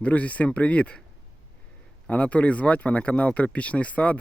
Друзі, всім привіт! Анатолій звать мене канал Тропічний сад.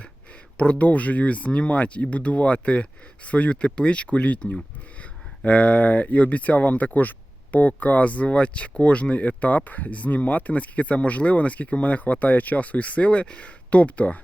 Продовжую знімати і будувати свою тепличку літню. Е, і обіцяв вам також показувати кожний етап, знімати, наскільки це можливо, наскільки в мене вистачає часу і сили. Тобто,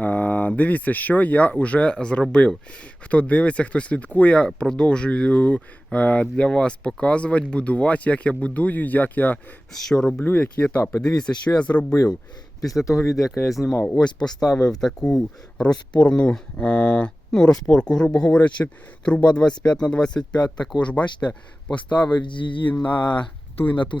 дивіться, що я вже зробив. Хто дивиться, хто слідкує, продовжую е, для вас показувати, будувати, як я будую, як я що роблю, які етапи. Дивіться, що я зробив після того відео, яке я знімав. Ось поставив таку розпорну. е, Ну, розпорку, грубо говорячи, труба 25 на 25 також, бачите, поставив її на ту і на ту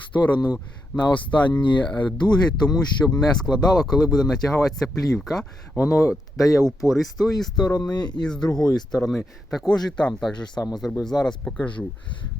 сторону на останні е, дуги, тому щоб не складало, коли буде натягуватися плівка. Воно дає упор і з тої сторони, і з другої сторони. Також і там так же само зробив. Зараз покажу.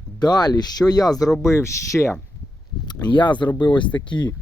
Далі, що я зробив ще? Я зробив ось такі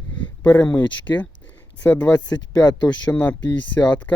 перемички. Це 25 товщина 50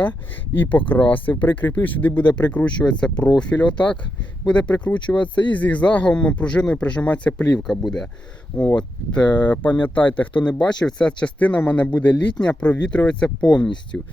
і покрасив. Прикріпив, сюди буде прикручуватися профіль. Отак буде прикручуватися. І зігзагом пружиною прижиматися плівка буде. От, е, Пам'ятайте, хто не бачив, ця частина в мене буде літня, провітрюється повністю.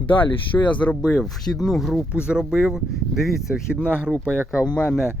Далі, що я зробив? Вхідну групу зробив. Дивіться, вхідна група, яка в мене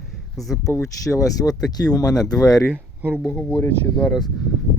получилась. От такі у мене двері, грубо говорячи, зараз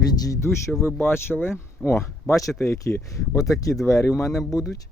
відійду, що ви бачили. О, бачите, які? Отакі двері у мене будуть.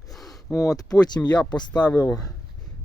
От, Потім я поставив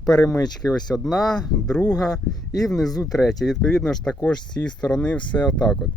перемички ось одна, друга і внизу третя. Відповідно ж, також з цієї сторони все отак. От.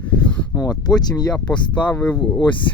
От, Потім я поставив ось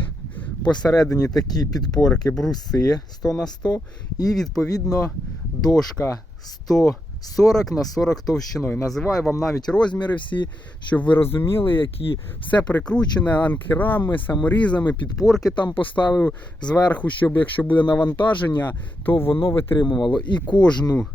посередині такі підпорки бруси 100 на 100 і відповідно дошка 100 40 на 40 товщиною. Називаю вам навіть розміри всі, щоб ви розуміли, які все прикручене анкерами, саморізами, підпорки там поставив зверху, щоб якщо буде навантаження, то воно витримувало. І кожну.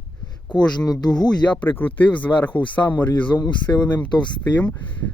Кожну дугу я прикрутив зверху саморізом усиленим товстим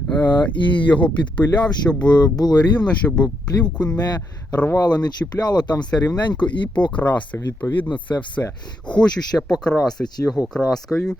е, і його підпиляв, щоб було рівно, щоб плівку не рвало, не чіпляло, там все рівненько і покрасив. Відповідно, це все. Хочу ще покрасити його краскою.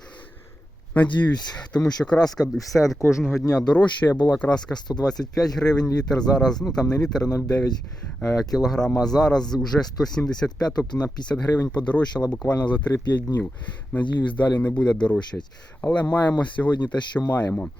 Надіюсь, тому що краска все кожного дня дорожчає. Була краска 125 гривень літр. Зараз, ну там не літр, 0,9 е, кілограма, а зараз вже 175, тобто на 50 гривень подорожчала буквально за 3-5 днів. Надіюсь, далі не буде дорожчати. Але маємо сьогодні те, що маємо.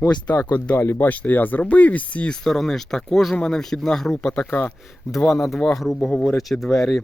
Ось так от далі. Бачите, я зробив. І з цієї сторони ж також у мене вхідна група, така 2 на 2, грубо говорячи, двері.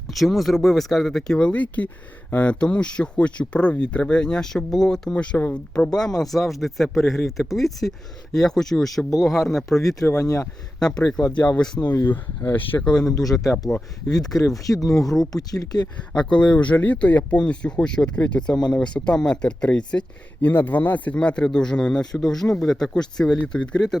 Чому зробив, ви такі великі? Е, Тому що хочу провітрювання, щоб було, тому що проблема завжди це перегрів теплиці. І я хочу, щоб було гарне провітрювання. Наприклад, я весною, е, ще коли не дуже тепло, відкрив вхідну групу тільки. А коли вже літо, я повністю хочу відкрити. Оце в мене висота 1,30 м і на 12 метрів довжиною. На всю довжину буде також ціле літо відкрите.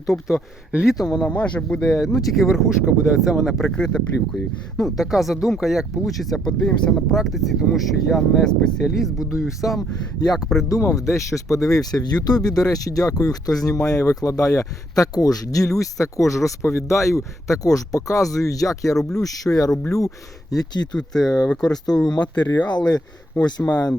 Тобто літом вона майже буде, ну тільки верхушка буде оце вона прикрита плівкою. Ну, така задумка, як вийде, подивимося на практиці, тому що я не спеціаліст, будую сам. Як придумав, десь щось подивився в Ютубі. До речі, дякую, хто знімає і викладає. Також ділюсь, також розповідаю, також показую, як я роблю, що я роблю, які тут е, використовую матеріали. Ось у мене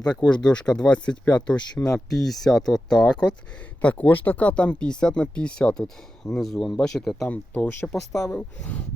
також дошка 25 товщина 50 отак от. Також така там 50 на 50 от внизу. Бачите, там товще поставив.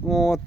От.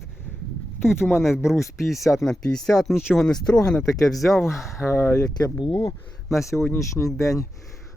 Тут у мене брус 50 на 50, нічого не строгане, таке взяв, е, яке було на сьогоднішній день.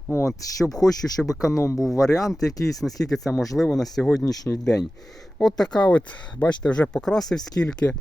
От, Щоб хочу, щоб економ був варіант якийсь, наскільки це можливо на сьогоднішній день. От така от, бачите, вже покрасив скільки,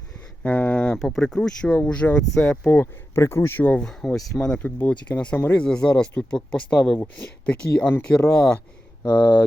е, поприкручував уже оце, поприкручував. Ось в мене тут було тільки на саморизи. Зараз тут поставив такі анкера е,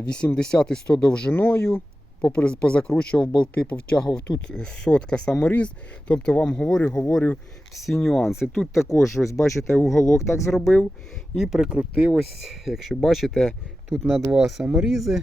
80 і 100 довжиною. Позакручував болти, повтягував тут сотка саморіз. Тобто вам говорю, говорю всі нюанси. Тут також, ось бачите, уголок так зробив і прикрутив ось, якщо бачите, тут на два саморізи.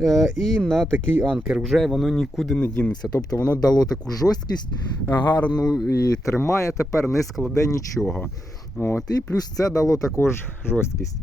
е, І на такий анкер вже воно нікуди не дінеться. Тобто воно дало таку жорсткість гарну і тримає тепер, не складе нічого. От, І плюс це дало також жорсткість.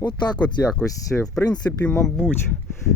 От от якось. В принципі, мабуть,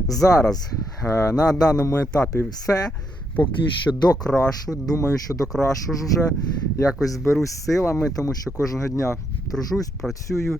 зараз е, на даному етапі все. Поки що докрашу. Думаю, що докрашу ж вже. Якось зберусь силами, тому що кожного дня тружусь, працюю.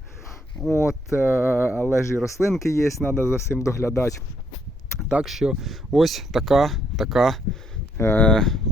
От, е, але ж і рослинки є, треба за всім доглядати. Так що ось така, така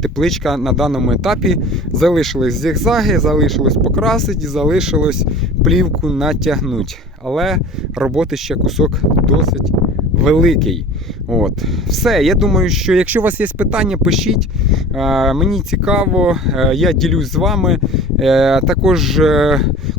тепличка на даному етапі. Залишились зігзаги, залишилось покрасити, залишилось плівку натягнути. Але роботи ще кусок досить великий. От. Все, я думаю, що якщо у вас є питання, пишіть. Е, Мені цікаво, е, я ділюсь з вами. Е, Також,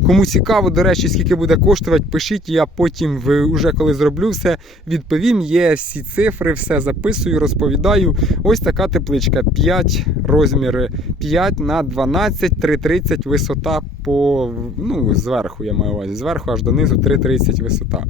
кому цікаво, до речі, скільки буде коштувати, пишіть. Я потім, в- уже коли зроблю все, відповім. Є всі цифри, все записую, розповідаю. Ось така тепличка. 5 розміри 5 на 12, 3,30 висота по ну, зверху, я маю увазі. Зверху аж донизу 3,30 висота.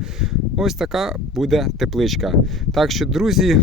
Ось така буде тепличка. Так що, друзі,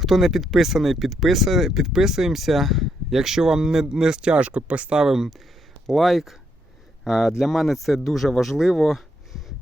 хто не підписаний, підписує, підписуємося. Якщо вам не, не тяжко, поставимо лайк. Для мене це дуже важливо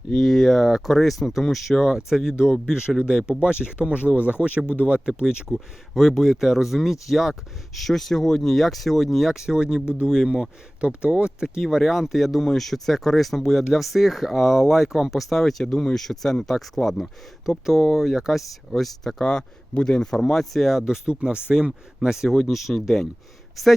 і е, корисно, тому що це відео більше людей побачить. Хто, можливо, захоче будувати тепличку, ви будете розуміти, як, що сьогодні, як сьогодні, як сьогодні будуємо. Тобто, от такі варіанти. Я думаю, що це корисно буде для всіх. А лайк вам поставить, я думаю, що це не так складно. Тобто, якась ось така буде інформація доступна всім на сьогоднішній день. Все,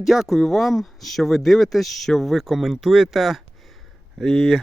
дякую вам, що ви дивитесь, що ви коментуєте. І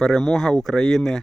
перемога України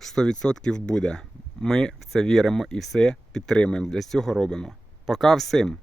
100% буде. Ми в це віримо і все підтримуємо. Для цього робимо. Пока всім!